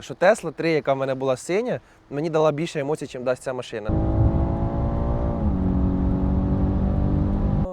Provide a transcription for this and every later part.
Що Тесла 3, яка в мене була синя, мені дала більше емоцій, ніж дасть ця машина.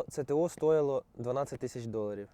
Це ТО стоїло 12 тисяч доларів.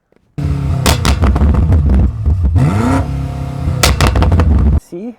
Ці?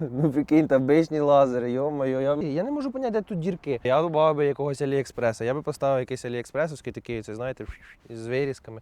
Ну прикинь, там бишні лазери, йо-моє, я не можу поняти, де тут дірки. Я додав би якогось Аліекспреса. Я би поставив якийсь Аліекспресовський такий, це знаєте, з вирізками.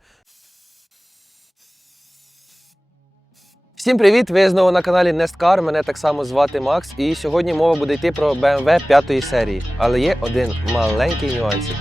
Всім привіт! Ви знову на каналі Nestcar. Мене так само звати Макс. І сьогодні мова буде йти про BMW 5 серії. Але є один маленький нюансик.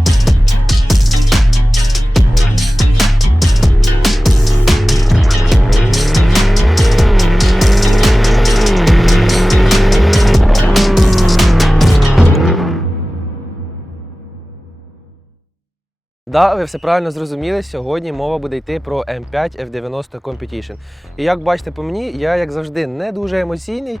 Да, ви все правильно зрозуміли. Сьогодні мова буде йти про M5 F90 Competition. І як бачите по мені, я як завжди не дуже емоційний.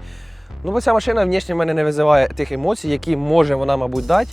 Ну, бо ця машина внешне в мене не визиває тих емоцій, які може вона, мабуть, дати,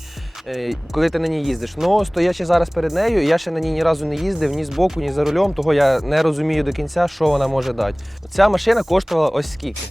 е, коли ти на ній їздиш. Ну, стоячи зараз перед нею, я ще на ній ні разу не їздив ні з боку, ні за рулем, того я не розумію до кінця, що вона може дати. Ця машина коштувала ось скільки.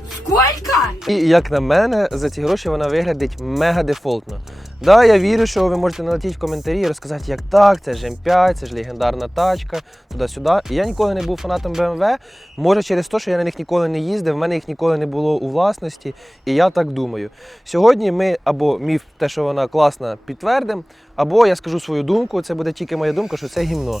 Сколько? І як на мене, за ці гроші вона виглядить мега дефолтно. Да, я вірю, що ви можете налетіти в коментарі і розказати, як так, це ж М5, це ж легендарна тачка, туди-сюди. Я ніколи не був фанатом BMW. Може через те, що я на них ніколи не їздив, в мене їх ніколи не було у власності, і я так думаю. Сьогодні ми або міф, те, що вона класна, підтвердимо, або я скажу свою думку, це буде тільки моя думка, що це гімно.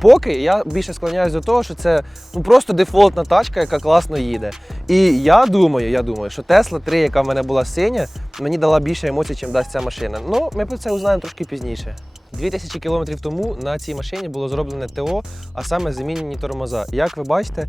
Поки я більше склоняюсь до того, що це ну просто дефолтна тачка, яка класно їде. І я думаю, я думаю, що Tesla 3, яка в мене була синя, мені дала більше емоцій, ніж дасть ця машина. Ну, ми про це узнаємо трошки пізніше. 2000 кілометрів тому на цій машині було зроблене ТО, а саме замінені тормоза. Як ви бачите,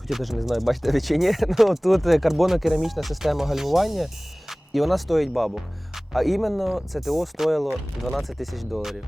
хоч я навіть не знаю, бачите ви чи ні, ну тут карбонокерамічна система гальмування, і вона стоїть бабок. А іменно це ТО стоїло 12 тисяч доларів.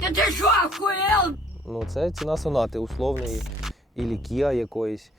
Да ты что, охуел? Ну, це ціна сонати условної і Kia якоїсь.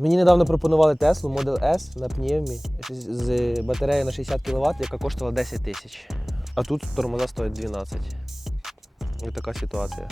Мені недавно пропонували Tesla Model S на пневмі з батареєю на 60 кВт, яка коштувала 10 тисяч. А тут тормоза стоять 12. Ось така ситуація.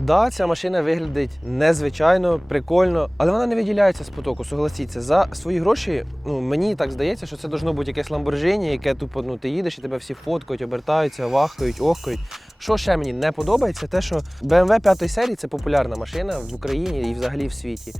Да, ця машина виглядить незвичайно, прикольно, але вона не виділяється з потоку, согласіться. За свої гроші, ну мені так здається, що це должно бути якесь Lamborghini, яке тупо ну, ти їдеш і тебе всі фоткають, обертаються, вахкають, охкають. Що ще мені не подобається, те, що BMW 5 серії це популярна машина в Україні і взагалі в світі.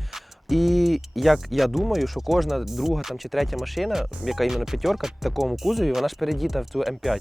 І як я думаю, що кожна друга там чи третя машина, яка іменно п'ятерка в такому кузові, вона ж передіта в цю М5.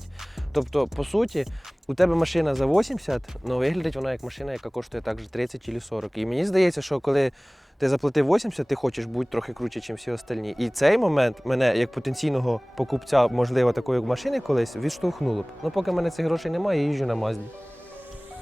Тобто, по суті, у тебе машина за 80, але виглядить вона як машина, яка коштує також 30 чи 40. І мені здається, що коли ти заплатив 80, ти хочеш бути трохи круче, ніж всі остальні. І цей момент мене, як потенційного покупця, можливо, такої машини колись, відштовхнуло б. Ну, поки в мене цих грошей немає, я їжджу на Мазді.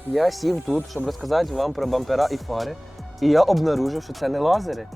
Я сів тут, щоб розказати вам про бампера і фари. І я обнаружив, що це не лазери,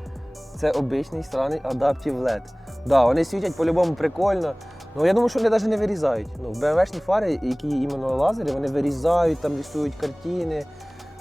це обичний странний Adaptive LED. Да, вони світять по-любому прикольно. Ну я думаю, що вони навіть не вирізають. Ну, BMW-шні фари, які іменно лазери, вони вирізають, там рисують картини.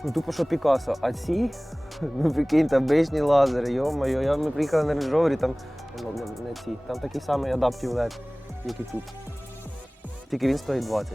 Ну, тупо що Пікассо. А ці, ну прикинь, там обичні лазери, йо-моє, я ми приїхали на Rover, там ну, не, не ці, там такий самий Adaptive LED, як і тут. Тільки він стоїть 20.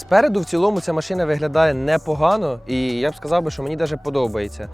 Спереду в цілому ця машина виглядає непогано, і я б сказав би, що мені навіть подобається.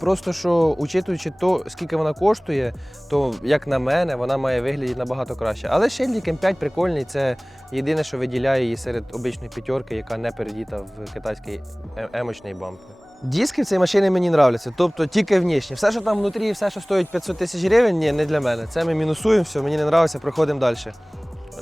Просто що, учитуючи то, скільки вона коштує, то як на мене, вона має виглядати набагато краще. Але Шельдік М5 прикольний, це єдине, що виділяє її серед обичної п'ятерки, яка не передіта в китайський е- емочний бампер. Диски в цій машині мені нравляться, тобто тільки внішні. Все, що там внутрі, все, що стоїть 500 тисяч гривень, ні, не для мене. Це ми мінусуємо, все, мені не нравиться, проходимо далі.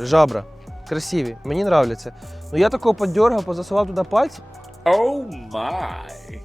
Жабра. Красиві, мені нравляться. Ну я такого поддергав, позасував туди пальці. Oh my.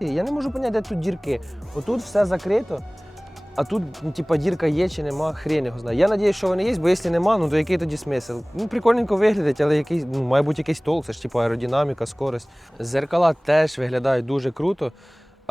І Я не можу поняти, де тут дірки. Отут все закрито, а тут, ну, типа, дірка є чи нема, хрен його знає. Я сподіваюся, що вони є, бо якщо нема, ну то який тоді смисл? Ну, прикольненько виглядить, але якийсь, ну, має бути якийсь толк, це ж типу аеродинаміка, скорость. Зеркала теж виглядають дуже круто.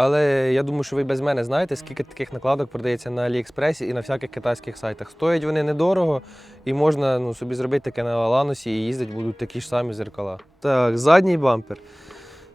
Але я думаю, що ви без мене знаєте, скільки таких накладок продається на Аліекспресі і на всяких китайських сайтах. Стоять вони недорого і можна ну, собі зробити таке на Ланосі і їздити будуть такі ж самі зеркала. Так, задній бампер.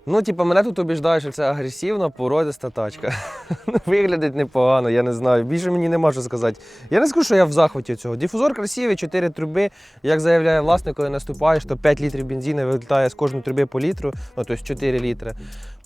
Ну, типу, мене тут убіждають, що це агресивна, породиста тачка. Ну, Виглядить непогано, я не знаю. Більше мені нема що сказати. Я не скажу, що я в захваті цього. Дифузор красивий, 4 труби. Як заявляє власник, коли наступаєш, то 5 літрів бензину вилітає з кожної труби по літру, ну, тобто 4 літри.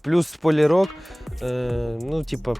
Плюс полірок. Е, ну, типу,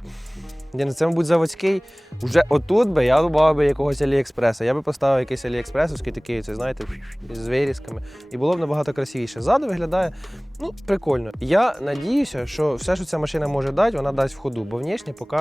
я не це, мабуть, заводський. Вже отут би я додав би якогось Аліекспреса. Я би поставив якийсь Аліекспресовський такий, це, знаєте, з вирізками. І було б набагато красивіше. Ззаду виглядає ну, прикольно. Я надіюся, що все, що ця машина може дати, вона дасть в ходу, бо внешне поки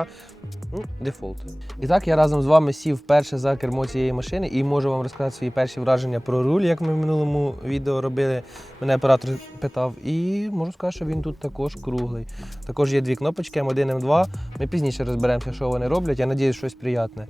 ну, дефолт. І так я разом з вами сів вперше за кермо цієї машини і можу вам розказати свої перші враження про руль, як ми в минулому відео робили. Мене оператор питав. І можу сказати, що він тут також круглий. Також є дві кнопочки М1, М2. Ми пізніше розберемося, що вони роблять. Я надіюсь, щось приятне.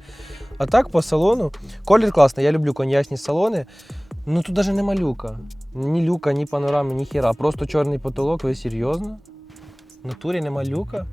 А так, по салону. Колір класний, я люблю коньячні салони. Ну тут навіть нема люка. Ні люка, ні панорами, ні хіра. Просто чорний потолок, ви серйозно? В натурі нема люка?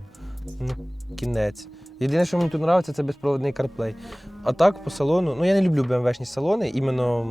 Ну, кінець. Єдине, що мені тут подобається, це безпроводний CarPlay. А так, по салону, ну я не люблю BMW-шні салони, іменно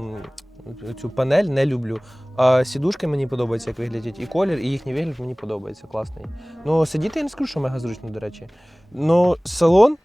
цю панель не люблю. А сідушки мені подобаються, як виглядять, і колір, і їхній вигляд мені подобається, класний. Ну, сидіти я не скажу, що мега зручно, до речі. Ну, салон.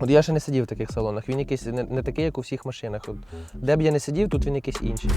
От я ще не сидів в таких салонах. Він якийсь не, не такий, як у всіх машинах. От, де б я не сидів, тут він якийсь інший.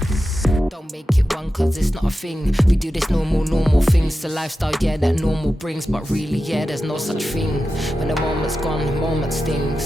Don't make it one cause it's not a thing. We do this normal, normal things. The lifestyle, yeah, that normal brings. But really, yeah, there's no such thing. When the moment's gone, moment stings.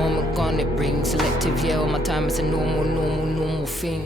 Moment gone, it brings. Selective, yeah, all my time it's a normal, normal, normal thing.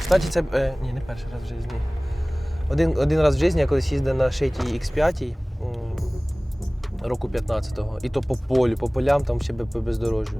Кстати, це е, ні, не перший раз в житті. Один, один раз в житті я колись їздив на шитій X5 м, року 15-го. І то по полю, по полям, там ще по бездорожжю.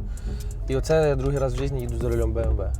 І оце я другий раз в житті їду за рулем BMW.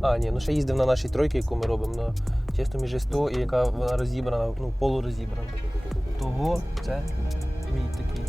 А, ні, ну ще їздив на нашій тройці, яку ми робимо, на чесно між 100 і яка вона розібрана, ну, полурозібрана. Того це мій такий.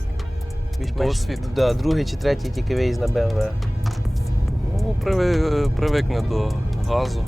більш-менш- Досвід. Да, другий чи третій тільки виїзд на BMW. Ну, приви- привикне до газу.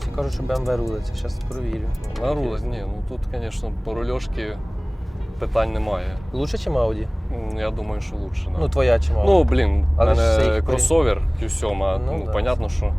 Всі кажуть, що BMW рулиться, зараз перевірю. На рулить, ні, ну тут, звісно, по рульошки питань немає. Лучше, чи Audi? Я думаю, що лучше. Да. Ну, твоя чи Audi? Ну, блін, Але мене кросовер Q7, Ну, ну, да. понятно, що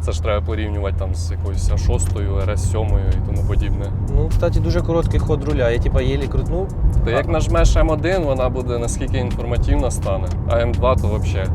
це ж треба порівнювати там з якоюсь А6, РС7 і тому подібне. Ну, кстати, дуже короткий ход руля. Я типа єлі крутнув. Та як нажмеш М1, вона буде наскільки інформативна стане, а М2 то взагалі.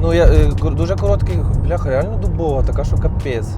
Ну, я е, дуже короткий, бляха, реально дубова, така, що капець.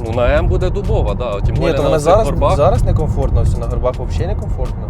Ну на М буде дубова, да. Тим Ні, то на вона цих зараз, горбах. зараз некомфортно, все на горбах взагалі некомфортно.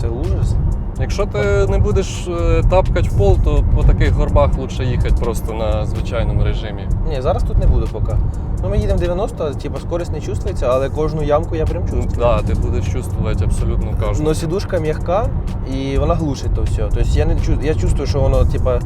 Це ужас. Якщо ти не будеш е, тапкати в пол, то по таких горбах краще їхати просто на звичайному режимі. Ні, зараз тут не буду поки. Ну, ми їдемо 90, типа скорість не чувствується, але кожну ямку я прям чувствую. да, ти будеш чувствувати абсолютно кожну. Но сідушка м'яка і вона глушить то все. Тобто я не чу- я чувствую, що воно, типа,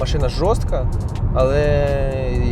машина жорстка, але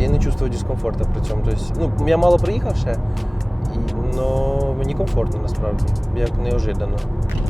я не чувствую дискомфорту при цьому. Тобто, ну, я мало приїхав ще, но мені комфортно насправді, як неожиданно.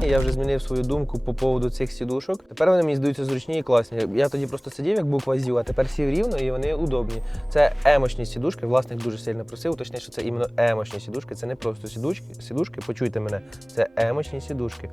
Я вже змінив свою думку по поводу цих сідушок. Тепер вони мені здаються зручні і класні. Я тоді просто сидів як буква Зю, а тепер сів рівно і вони удобні. Це емочні сідушки. Власник дуже сильно просив, точніше, що це іменно емочні сідушки. Це не просто сідушки. Сідушки, почуйте мене, це емочні сідушки.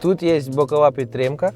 Тут є бокова підтримка.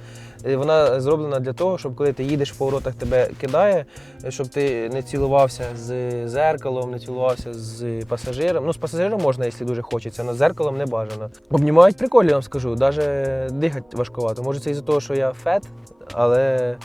Е, Вона зроблена для того, щоб коли ти їдеш в поворотах, тебе кидає, щоб ти не цілувався з зеркалом, не цілувався з пасажиром. Ну, з пасажиром можна, якщо дуже хочеться, але з зеркалом не бажано. Обнімають прикольно, я вам скажу. Навіть дихати важкувато. Може, це із-за того, що я фет, але.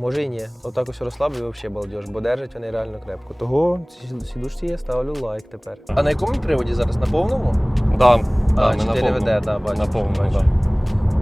Може і ні. Отак ось розслаблю взагалі балдеж, бо держать вони реально крепко. Того сідушці я ставлю лайк тепер. А на якому приводі зараз? На повному? Да, да, А, на 4 повному. ВД, да, бачу. На повному, да.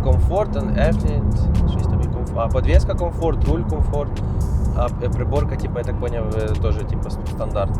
Комфорт, Affluent, щось там і комфорт. А, подвеска комфорт, руль комфорт. А приборка, типу, я так поняв, е, теж типу, стандарт.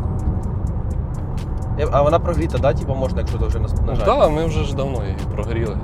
Е, А вона прогріта, да? Типу, можна, якщо то вже нас- Ну, да, ми вже ж давно її прогріли.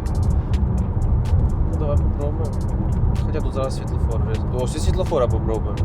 Ну, давай попробуємо. Хоча тут зараз світлофор вже. О, всі світлофора попробуємо.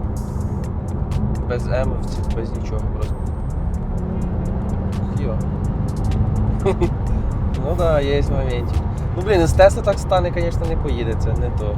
Без М, без нічого просто. Йо. ну да, є моментик. Ну блін, з Тесли так стане, звісно, не поїде, це не то.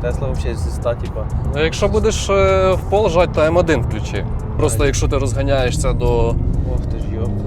Тесла взагалі зі 100, типа. Ну, якщо будеш е, в пол жать, то М1 включи. Просто якщо ти розганяєшся до.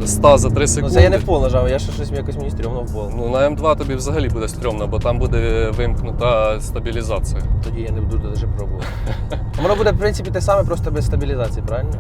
100 за 3 секунди. Ну це я не в пол нажав, я ще щось якось мені стрьомно в пол. Ну, на М2 тобі взагалі буде стрьомно, бо там буде вимкнута стабілізація. Тоді я не буду навіть пробувати. Воно буде, в принципі, те саме, просто без стабілізації, правильно?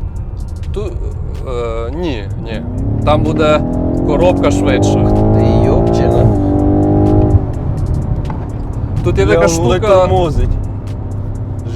Ту, е, ні, ні. Там буде коробка швидша. Ти йобчина. Тут є така штука.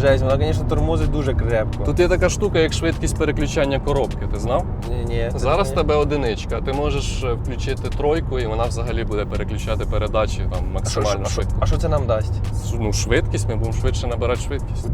Жесть, вона, звісно, тормозить дуже крепко. Тут є така штука, як швидкість переключання коробки. Ти знав? Ні, ні. Зараз в тебе одиничка. Ти можеш е, включити тройку, і вона взагалі буде переключати передачі там А максимально що- швидко. А що це нам дасть? Ну, швидкість, ми будемо швидше набирати швидкість.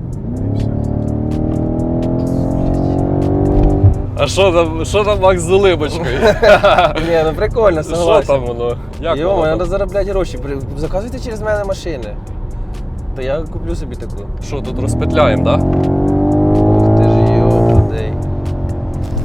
А що там, що там Макс з улибочкою? Ні, ну прикольно, Що там воно? Як Йо, воно треба заробляти гроші. Заказуйте через мене машини. То я куплю собі таку. Що тут розпетляємо, так? Да? Ух ти ж йо,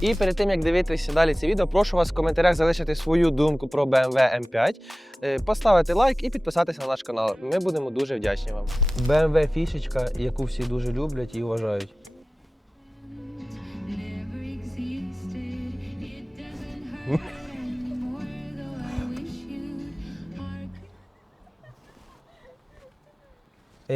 І перед тим як дивитися далі це відео, прошу вас в коментарях залишити свою думку про BMW M5, е, поставити лайк і підписатися на наш канал. Ми будемо дуже вдячні вам. BMW фішечка, яку всі дуже люблять і вважають.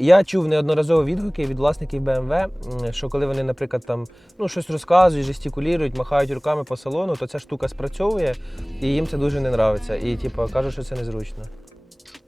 Я чув неодноразово відгуки від власників BMW, що коли вони, наприклад, там ну, щось розказують, жестикулюють, махають руками по салону, то ця штука спрацьовує, і їм це дуже не нравиться. І типу, кажуть, що це незручно.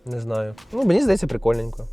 Не знаю. Ну, мені здається, прикольненько.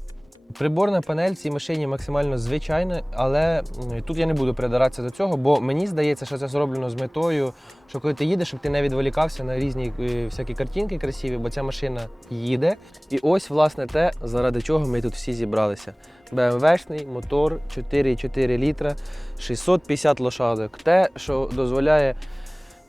Приборна панель цій машині максимально звичайна, але тут я не буду придиратися до цього, бо мені здається, що це зроблено з метою, що коли ти їдеш, щоб ти не відволікався на різні е, всякі картинки красиві, бо ця машина їде. І ось, власне, те, заради чого ми тут всі зібралися. BMW-шний мотор 4,4 літра, 650 лошадок. Те, що дозволяє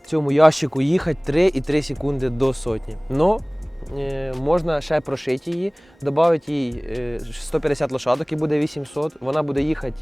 цьому ящику їхати 3,3 секунди до сотні. Е, можна ще прошити її, додати їй е, 150 лошадок і буде 800. Вона буде їхати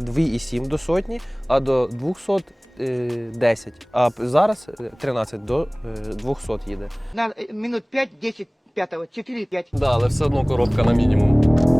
2,7 до сотні, а до 200 е, 10. А зараз е, 13 до е, 200 їде. На минут 5-10 пятого, 4-5. Да, але все одно коробка на мінімум.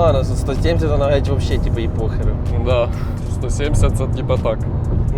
Ну 170 вона геть взагалі типу, і похеру. Да. 170 це типа так.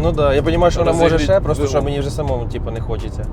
Ну да, я розумію, що вона може Розігріть ще, просто що двигун. мені вже самому типу, не хочеться.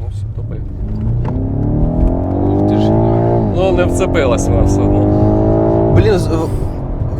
Ну, все, топи. Ух ти ж. Ну, не вцепилась вона все одно. Блін, з- в-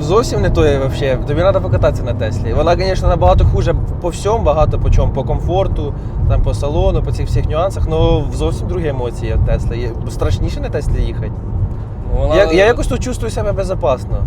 зовсім не то взагалі. Тобі треба покататися на Теслі. Вона, звісно, набагато хуже по всьому, багато по чому, по комфорту, там, по салону, по цих всіх нюансах, але зовсім другі емоції від Тесли. Є- Страшніше на Теслі їхати. Вона... Я, я якось тут чувствую себе безпечно.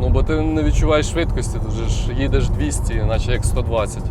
Ну, бо ти не відчуваєш швидкості, ти ж їдеш 200, наче як 120.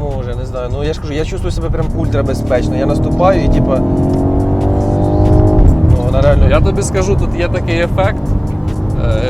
Може, не знаю. Ну я ж кажу, я чувствую себе прям ультрабезпечно. Я наступаю і типа. Ну, вона реально. Я тобі скажу, тут є такий ефект, е,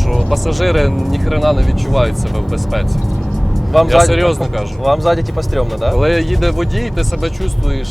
що пасажири ніхрена не відчувають себе в безпеці. Вам я серйозно кажу. Вам ззаді, типа, стрьомно, так? Да? Коли їде водій, ти себе чувствуєш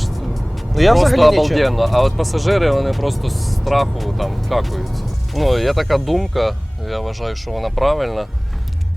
Ну я просто взагалі нічого. обалденно, а от пасажири вони просто з страху там какуються. Ну, є така думка, я вважаю, що вона правильна.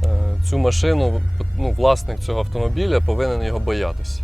Е, Цю машину, ну, власник цього автомобіля повинен його боятися.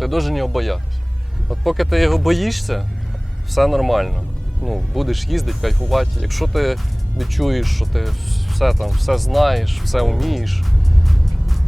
Ти должен його боятися. От поки ти його боїшся, все нормально. Ну, будеш їздити, кайфувати. Якщо ти відчуєш, що ти все там, все знаєш, все вмієш.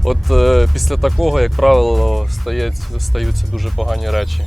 От е, після такого, як правило, стають, стаються дуже погані речі.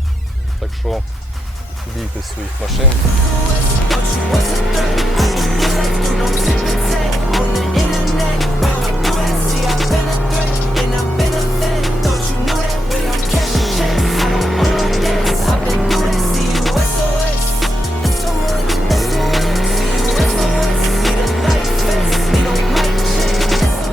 Так що бійтесь своїх машин.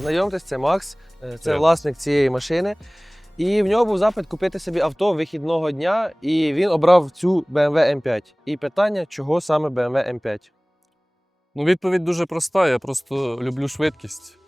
Знайомтесь, це Макс, е, це власник цієї машини. І в нього був запит купити собі авто вихідного дня, і він обрав цю BMW M5. І питання, чого саме BMW M5? Ну, відповідь дуже проста. Я просто люблю швидкість.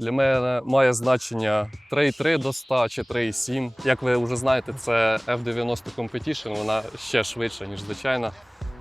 Для мене має значення 3,3 до 100 чи 3,7. Як ви вже знаєте, це F90 Competition, вона ще швидша, ніж звичайна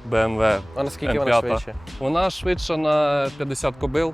BMW. А наскільки вона M5. швидше? Вона швидша на 50 кобил.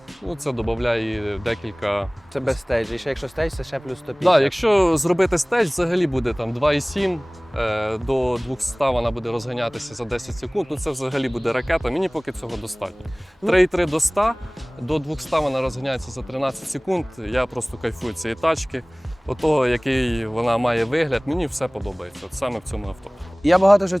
Ну, це додає декілька Це без стейджу. І ще якщо стейдж, це ще плюс 150. Да, якщо зробити стеж, взагалі буде там 2,7 е, до 200 вона буде розганятися за 10 секунд. Ну це взагалі буде ракета. Мені поки цього достатньо. Ну. 3,3 до 100, до 200 вона розганяється за 13 секунд. Я просто кайфую цієї тачки. Отого, який вона має вигляд, мені все подобається. От саме в цьому авто. Я багато вже в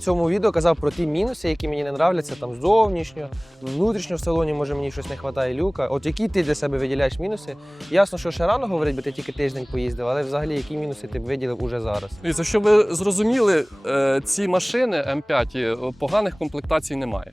цьому відео казав про ті мінуси, які мені не нравляться, там зовнішньо, внутрішньо в салоні, може мені щось не вистачає люка. От які ти для себе виділяєш мінуси? Ясно, що ще рано говорить, бо ти тільки тиждень поїздив, але взагалі які мінуси ти б виділив уже зараз? Дивіться, щоб ви зрозуміли, е, ці машини М5 е, поганих комплектацій немає.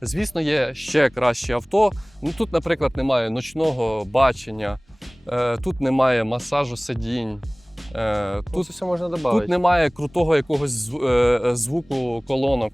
Звісно, є ще кращі авто. Ну тут, наприклад, немає ночного бачення, тут немає масажу сидінь. е, Тут все можна додати. тут немає крутого якогось е, звуку колонок.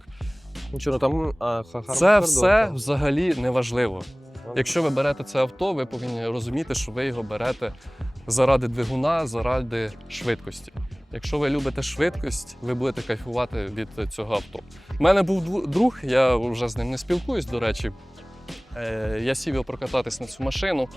Нічого, ну там Це все взагалі не важливо. Якщо ви берете це авто, ви повинні розуміти, що ви його берете заради двигуна, заради швидкості. Якщо ви любите швидкість, ви будете кайфувати від цього авто. У мене був друг, я вже з ним не спілкуюсь, до речі. Е, Я сів його прокататись на цю машину.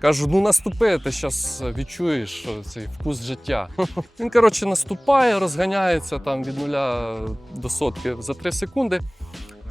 Кажу, ну наступи, ти зараз відчуєш цей вкус життя. Він, коротше, наступає, розганяється там від нуля до сотки за 3 секунди.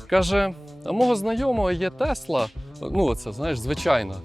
Каже: а мого знайомого є Тесла. Ну, це знаєш, звичайна.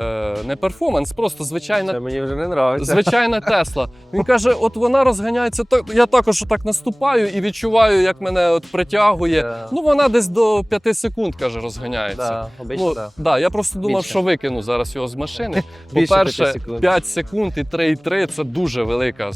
Е, не перформанс, просто звичайна Це мені вже не нравиться. Звичайна Тесла. Він каже: от вона розганяється так. Я також так наступаю і відчуваю, як мене от притягує. Да. Ну вона десь до 5 секунд, каже, розганяється. Да, обично, Ну, да. да, я просто думав, Більше. що викину зараз його з машини. По-перше, 5 секунд. 5 секунд і 3,3 це дуже велике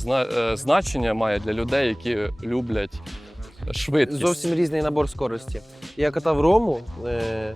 значення має для людей, які люблять швидкість. Зовсім різний набор скорості. Я катав Рому. Е-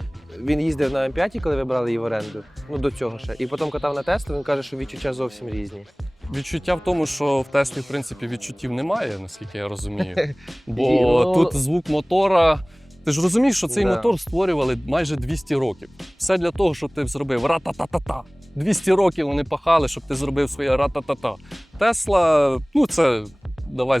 він їздив на М5, коли ви брали її в оренду. Ну до цього ще. І потім катав на Теслу, він каже, що відчуття зовсім різні. Відчуття в тому, що в Теслі, в принципі, відчуттів немає, наскільки я розумію. Бо ну, тут звук мотора. Ти ж розумієш, що цей Да. мотор створювали майже 200 років. Все для того, щоб ти зробив ра-та-та-та-та. 200 років вони пахали, щоб ти зробив своє ра-та-та-та. Тесла, ну це давай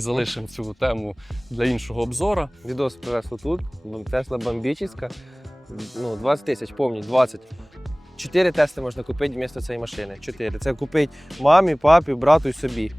залишимо цю тему для іншого обзора. Відос привезли тут. Тесла бомбічна. Ну, 20 тисяч, помніть, 20. Чотири Тесли можна купити вмісто цієї машини. Чотири. Це купити мамі, папі, брату і собі.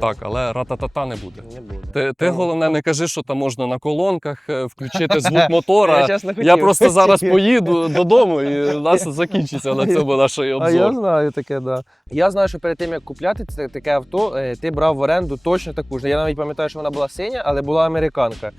Так, але ра-та-та-та не буде. Не буде. Ти, ти головне не кажи, що там можна на колонках е, включити звук мотора. чесно, Я хотів. просто зараз поїду додому і у нас закінчиться на цьому наш А я обзор. знаю таке, да. Я знаю, що перед тим як купляти це таке авто, е, ти брав в оренду точно таку ж. Я навіть пам'ятаю, що вона була синя, але була американка.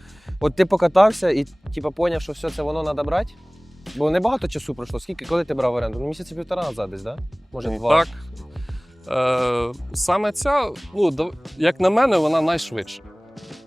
От ти покатався і типу, поняв, що все це воно треба брати. Бо небагато часу пройшло. Скільки, коли ти брав в оренду? Ну, місяці півтора назад десь, да? Може, два. Так. Е, саме ця, ну, дав- як на мене, вона найшвидша.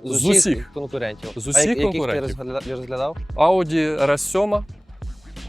з усіх. конкурентів. З а усіх я- яких ти розгля- розглядав? Audi RS7.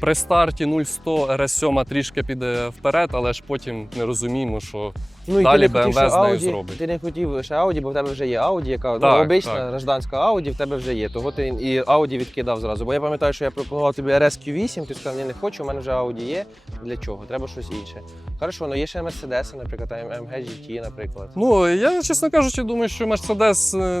При старті 0-100 RS7 трішки піде вперед, але ж потім не розуміємо, що Ну, і Далі ти не хотів, BMW що з нею Audi, зробить. Ти не хотів лише Audi, бо в тебе вже є Audi, яка Так, ну, обична так. гражданська Audi, в тебе вже є. Того ти і Audi відкидав зразу. Бо я пам'ятаю, що я пропонував тобі RSQ8, ти сказав, ні, не хочу, у мене вже Audi є. Для чого? Треба щось інше. Хорошо, ну є ще Mercedes, наприклад, MG GT, наприклад. Ну, я, чесно кажучи, думаю, що Mercedes е,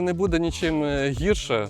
не буде нічим е, гірше.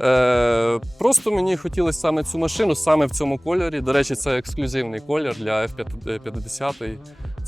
Е, просто мені хотілося саме цю машину, саме в цьому кольорі. До речі, це ексклюзивний колір для F50.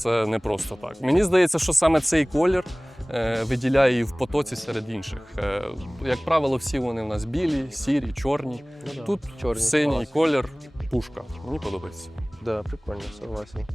Це не просто так. Мені здається, що саме цей колір е, виділяє її в потоці серед інших. Е, як правило, всі вони в нас білі, сірі, чорні. Ну. Тут Чорні, синій клас. колір пушка. Мені подобається. Да, прикольно, согласен.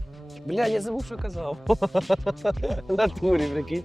Бля, я забув, що казав. На турі, прикинь.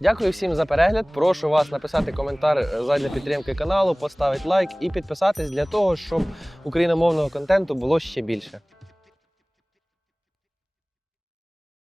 Дякую всім за перегляд. Прошу вас написати коментар задля підтримки каналу, поставити лайк і підписатись для того, щоб україномовного контенту було ще більше.